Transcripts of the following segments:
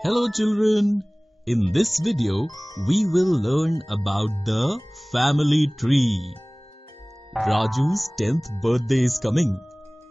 Hello children. In this video, we will learn about the family tree. Raju's 10th birthday is coming.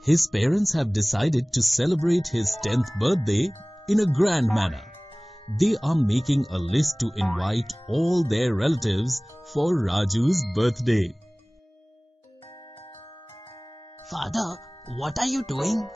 His parents have decided to celebrate his 10th birthday in a grand manner. They are making a list to invite all their relatives for Raju's birthday. Father, what are you doing?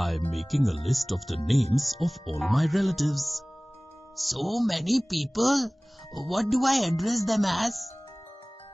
I am making a list of the names of all my relatives. So many people. What do I address them as?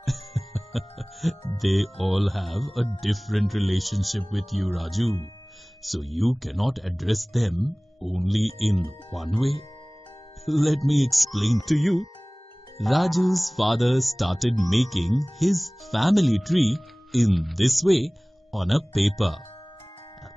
they all have a different relationship with you, Raju. So you cannot address them only in one way. Let me explain to you. Raju's father started making his family tree in this way on a paper.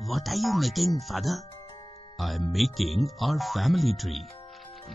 What are you making, father? I am making our family tree.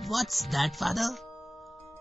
What's that, father?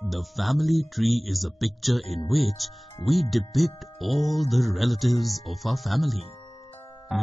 The family tree is a picture in which we depict all the relatives of our family.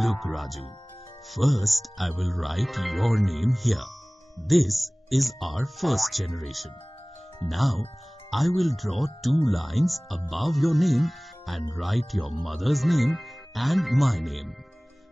Look, Raju. First, I will write your name here. This is our first generation. Now, I will draw two lines above your name and write your mother's name and my name.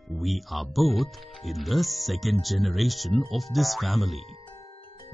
We are both in the second generation of this family.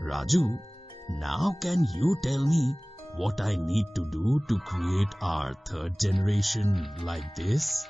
Raju, now can you tell me what I need to do to create our third generation like this?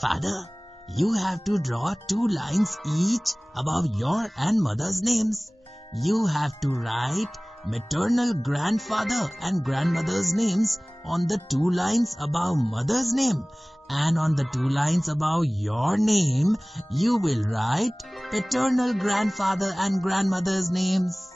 Father, you have to draw two lines each above your and mother's names. You have to write maternal grandfather and grandmother's names on the two lines above mother's name and on the two lines above your name you will write paternal grandfather and grandmother's names.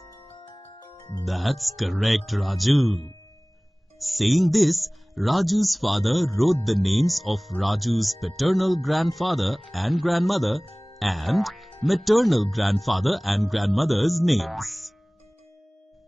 That's correct Raju. Saying this, Raju's father wrote the names of Raju's paternal grandfather and grandmother and maternal grandfather and grandmother's names.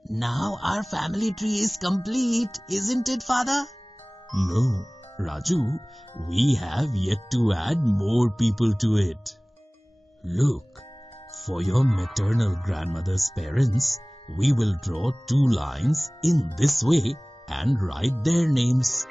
Now our family tree is complete, isn't it, father? No, Raju, we have yet to add more people to it. Look, for your maternal grandmother's parents, we will draw two lines in this way and write their names.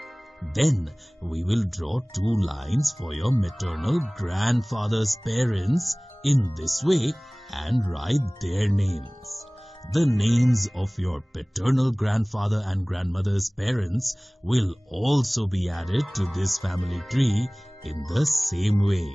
Then we will draw two lines for your maternal grandfather's parents in this way and write their names. The names of your paternal grandfather and grandmother's parents will also be added to this family tree in the same way.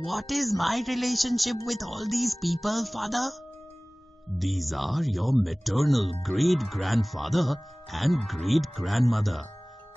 What is my relationship with all these people, father? These are your maternal great-grandfather and great-grandmother.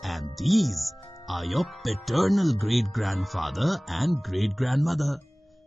And these are your paternal great-grandfather and great-grandmother.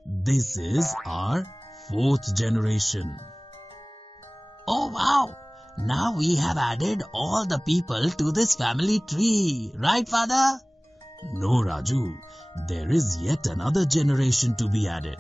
This is our fourth generation. Oh wow! Now we have added all the people to this family tree, right father? No Raju, there is yet another generation to be added.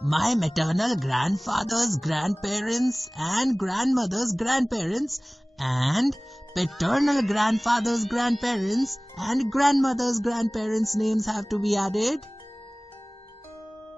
My maternal grandfather's grandparents and grandmother's grandparents and paternal grandfather's grandparents and grandmother's grandparents' names have to be added.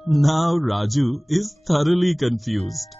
Now Raju is thoroughly confused.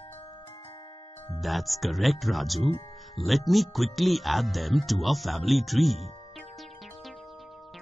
That's correct, Raju. Let me quickly add them to our family tree.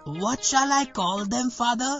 What shall I call them, father?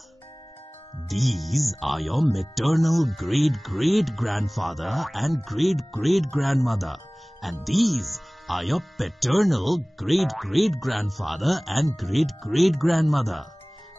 These are your maternal great-great-grandfather and great-great-grandmother. And these are your paternal great-great-grandfather and great-great-grandmother.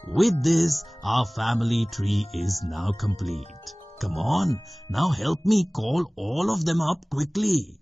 With this, our family tree is now complete. Come on, now help me call all of them up quickly.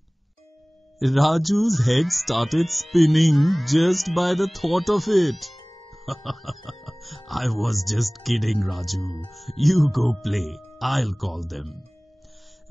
Raju's head started spinning just by the thought of it. I was just kidding, Raju. You go play. I'll call them.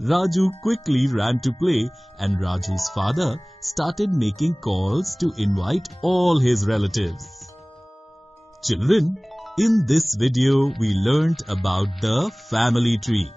Raju quickly ran to play and Raju's father started making calls to invite all his relatives. Children, in this video, we learnt about the family tree.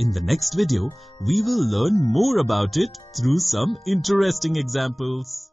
In the next video, we will learn more about it through some interesting examples.